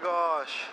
gosh.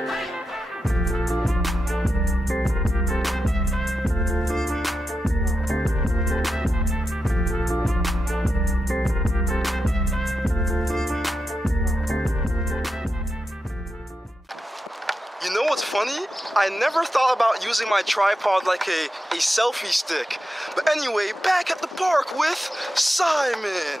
You know what's funny? I never thought about using my tripod like a, a selfie stick. But anyway, back at the park with Simon.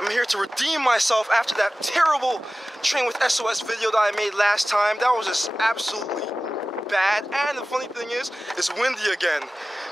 I'm here to redeem myself after that terrible Train with SOS video that I made last time. That was just absolutely bad. And the funny thing is, it's windy again.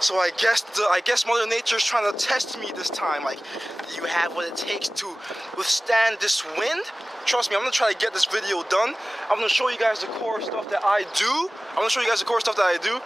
So I guess the, I guess Mother Nature is trying to test me this time. Like, do you have what it takes to withstand this wind? Trust me, I'm gonna try to get this video done. I'm gonna show you guys the core stuff that I do. I'm gonna show you guys the core stuff that I do.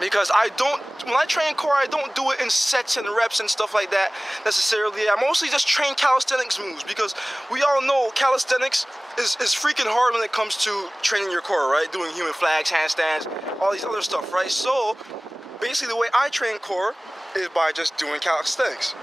Because I don't, when I train core, I don't do it in sets and reps and stuff like that necessarily. I mostly just train calisthenics moves because we all know calisthenics is, is freaking hard when it comes to training your core, right? Doing human flags, handstands, all these other stuff, right? So, basically the way I train core is by just doing calisthenics.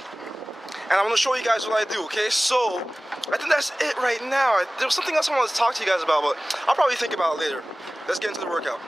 And I'm gonna show you guys what I do, okay? So, I think that's it right now. There was something else I wanted to talk to you guys about, but I'll probably think about it later. Let's get into the workout.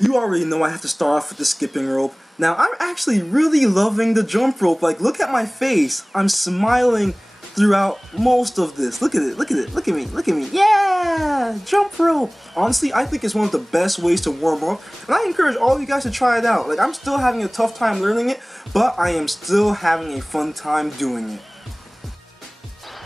You already know I have to start off with the skipping rope. Now, I'm actually really loving the jump rope. Like, look at my face. I'm smiling throughout most of this. Look at it, look at it, look at me, look at me. Yeah! Jump rope! Honestly, I think it's one of the best ways to warm up, and I encourage all of you guys to try it out. Like, I'm still having a tough time learning it, but I am still having a fun time doing it.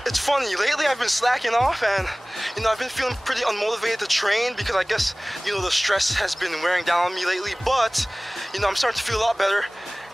It's funny, lately I've been slacking off and, you know, I've been feeling pretty unmotivated to train because I guess, you know, the stress has been wearing down on me lately, but, you know, I'm starting to feel a lot better.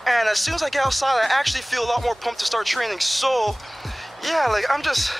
And as soon as I get outside, I actually feel a lot more pumped to start training. So, yeah, like, I'm just,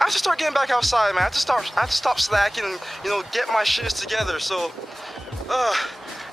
I have to start getting back outside, man. I have to start, I have to stop slacking and, you know, get my shits together. So, uh,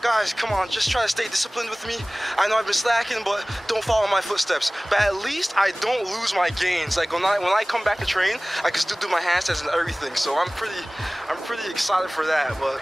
guys, come on, just try to stay disciplined with me. I know I've been slacking, but don't follow my footsteps. But at least I don't lose my gains. Like when I when I come back to train, I can still do my handstands and everything. So I'm pretty I'm pretty excited for that. But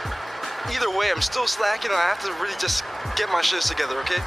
either way, I'm still slacking I have to really just get my shit together, okay?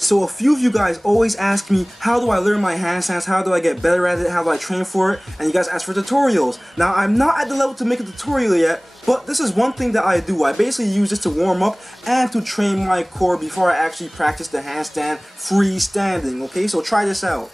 So a few of you guys always ask me, how do I learn my handstands? How do I get better at it? How do I train for it? And you guys ask for tutorials. Now I'm not at the level to make a tutorial yet, but this is one thing that I do. I basically use this to warm up and to train my core before I actually practice the handstand freestanding. Okay, so try this out.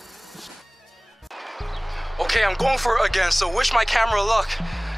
Okay, I'm going for it again, so wish my camera luck.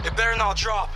It better not drop.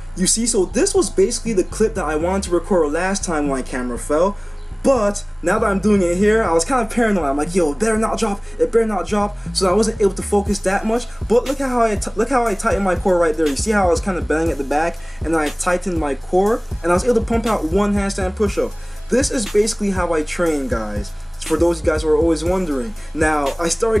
You see, so this was basically the clip that I wanted to record last time my camera fell, but now that I'm doing it here, I was kind of paranoid. I'm like, yo, it better not drop, it better not drop. So I wasn't able to focus that much. But look at how I look how I tightened my core right there. You see how I was kind of bending at the back, and I tightened my core, and I was able to pump out one handstand push-up. This is basically how I train, guys for those guys who are always wondering. Now, I started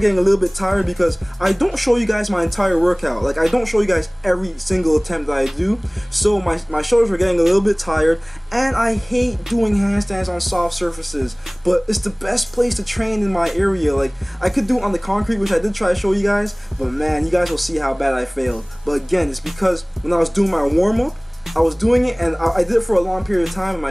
getting a little bit tired because I don't show you guys my entire workout. Like, I don't show you guys every single attempt that I do. So, my, my shoulders were getting a little bit tired. And I hate doing handstands on soft surfaces. But it's the best place to train in my area. Like, I could do it on the concrete, which I did try to show you guys. But man, you guys will see how bad I failed. But again, it's because when I was doing my warm-up, I was doing it and I, I, did it for a long period of time and my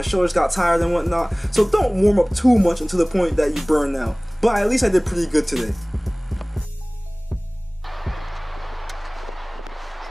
shoulders got tired and whatnot. So don't warm up too much until the point that you burn out. But at least I did pretty good today.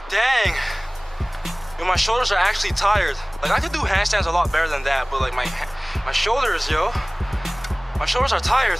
Dang. Yo, my shoulders are actually tired. Like I could do handstands a lot better than that, but like my my shoulders, yo. My shoulders are tired.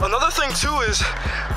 Another thing too is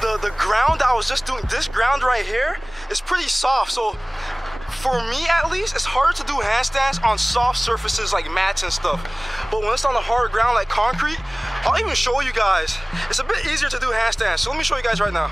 the, the ground I was just doing, this ground right here is pretty soft. So for me at least, it's harder to do handstands on soft surfaces like mats and stuff. But when it's on the hard ground like concrete, I'll even show you guys. It's a bit easier to do handstands, so let me show you guys right now.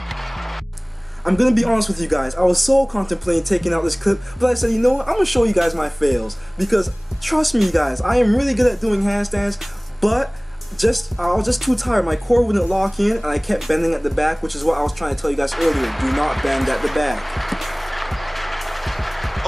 I'm gonna be honest with you guys, I was so contemplating taking out this clip, but I said, you know what, I'm gonna show you guys my fails. Because trust me guys, I am really good at doing handstands, but just I was just too tired. My core wouldn't lock in and I kept bending at the back, which is what I was trying to tell you guys earlier. Do not bend at the back.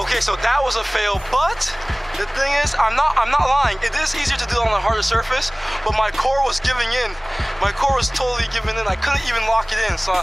Okay, so that was a fail, but the thing is, I'm not I'm not lying. It is easier to do on a harder surface, but my core was giving in. My core was totally giving in. I couldn't even lock it in, so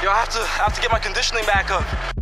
you know, I have to I have to get my conditioning back up.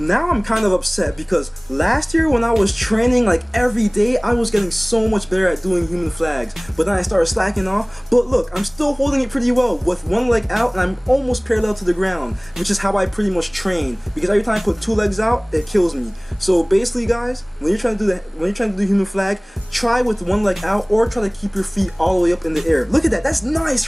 Now I'm kind of upset because last year when I was training like every day, I was getting so much better at doing human flags. But then I started slacking off. But look, I'm still holding it pretty well with one leg out and I'm almost parallel to the ground, which is how I pretty much train. Because every time I put two legs out, it kills me. So basically, guys, when you're trying to do that, when you're trying to do human flag, try with one leg out or try to keep your feet all the way up in the air. Look at that, that's nice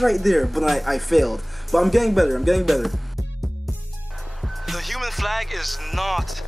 right there. But I, I failed. But I'm getting better. I'm getting better human flag is not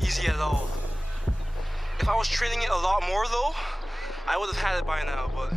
easy at all. If I was training it a lot more though, I would have had it by now, but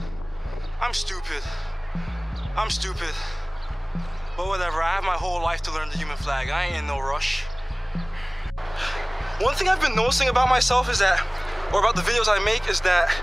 I'm stupid. I'm stupid. But whatever, I have my whole life to learn the human flag. I ain't in no rush. One thing I've been noticing about myself is that, or about the videos I make, is that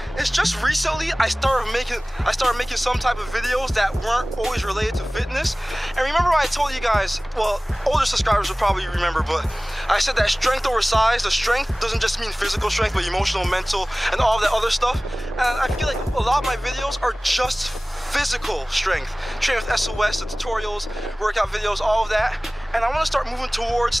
it's just recently I started making I started making some type of videos that weren't always related to fitness. And remember I told you guys, well, older subscribers will probably remember, but I said that strength over size, the strength doesn't just mean physical strength, but emotional, mental, and all that other stuff. And I feel like a lot of my videos are just physical strength. Train with SOS, the tutorials, workout videos, all of that. And I want to start moving towards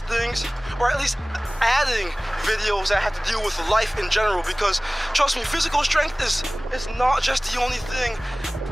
things, or at least adding videos that have to deal with life in general because trust me, physical strength is is not just the only thing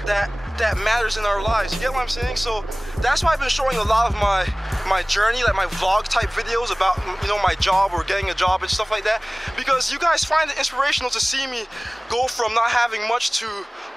that that matters in our lives. You get what I'm saying? So that's why I've been showing a lot of my my journey, like my vlog type videos about you know my job or getting a job and stuff like that. Because you guys find it inspirational to see me go from not having much to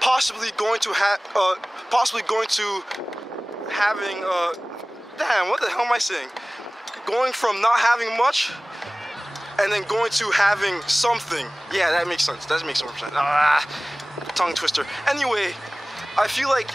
possibly going to have uh, possibly going to having uh, damn what the hell am I saying? Going from not having much and then going to having something. Yeah, that makes sense. That makes more sense. Ah, tongue twister. Anyway, I feel like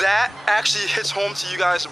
that actually hits home to you guys,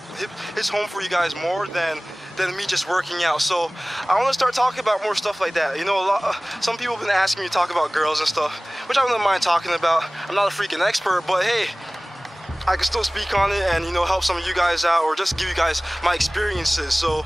hits home for you guys more than than me just working out. So I want to start talking about more stuff like that. You know, a lot, uh, some people have been asking me to talk about girls and stuff, which I don't mind talking about. I'm not a freaking expert, but hey, I can still speak on it and you know help some of you guys out or just give you guys my experiences. So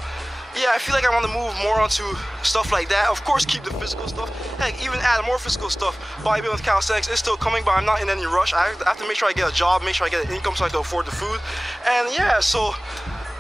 yeah, I feel like I want to move more onto stuff like that. Of course, keep the physical stuff. Heck, even add more physical stuff. Bodybuilding with calisthenics is still coming, but I'm not in any rush. I have to make sure I get a job, make sure I get an income so I can afford the food. And yeah, so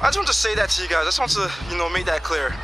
I just want to say that to you guys. I just want to, you know, make that clear.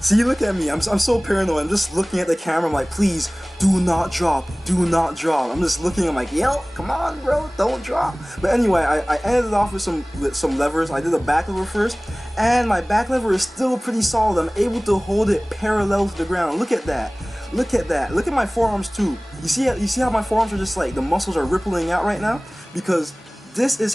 See, look at me. I'm, I'm so paranoid. I'm just looking at the camera. I'm like, please, do not drop. Do not drop. I'm just looking. I'm like, yo, come on, bro. Don't drop. But anyway, I, I ended off with some with some levers. I did a back lever first. And my back lever is still pretty solid. I'm able to hold it parallel to the ground. Look at that. Look at that. Look at my forearms too. You see, you see how my forearms are just like, the muscles are rippling out right now? Because this is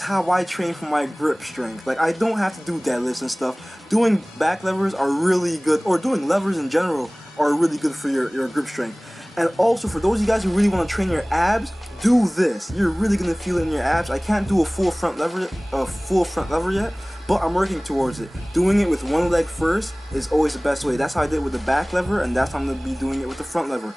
how I train for my grip strength. Like I don't have to do deadlifts and stuff. Doing back levers are really good, or doing levers in general are really good for your, your grip strength. And also for those of you guys who really want to train your abs, do this. You're really gonna feel it in your abs. I can't do a full front lever, a full front lever yet, but I'm working towards it. Doing it with one leg first is always the best way. That's how I did with the back lever, and that's how I'm gonna be doing it with the front lever.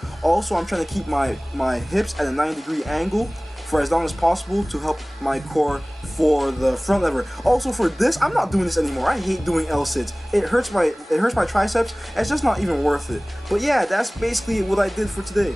Also, I'm trying to keep my my hips at a 90 degree angle for as long as possible to help my core for the front lever. Also for this, I'm not doing this anymore. I hate doing L-sits. It hurts my it hurts my triceps. It's just not even worth it. But yeah, that's basically what I did for today.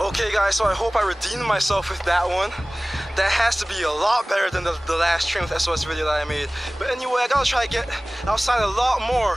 Okay guys, so I hope I redeemed myself with that one. That has to be a lot better than the, the last Train with SOS video that I made. But anyway, I gotta try to get outside a lot more.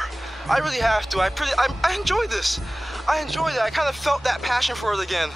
I really have to. I pretty I, I this. I enjoyed it. I kind of felt that passion for it again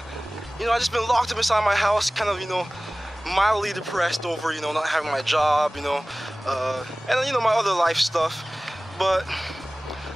you know, I just been locked up inside my house, kind of, you know, mildly depressed over, you know, not having my job, you know, uh, and, you know, my other life stuff. But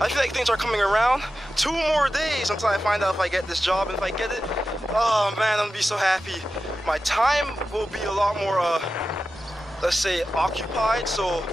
I feel like things are coming around. Two more days until I find out if I get this job, and if I get it, oh man, I'm gonna be so happy. My time will be a lot more, uh, let's say, occupied, so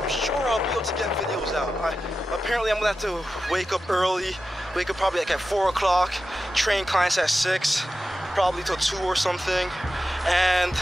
I'm sure I'll be able to get videos out. I, apparently, I'm gonna have to wake up early, wake up probably like at 4 o'clock, train clients at 6, probably till 2 or something. And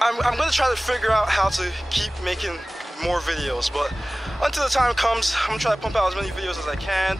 I'm, I'm gonna try to figure out how to keep making more videos. But until the time comes, I'm gonna try to pump out as many videos as I can.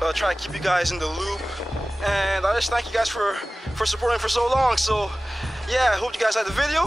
Uh, try to keep you guys in the loop. And I just thank you guys for, for supporting for so long. So yeah, I hope you guys liked the video.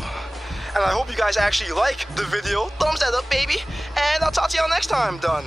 And I hope you guys actually like the video. Thumbs that up, baby. And I'll talk to y'all next time. Done.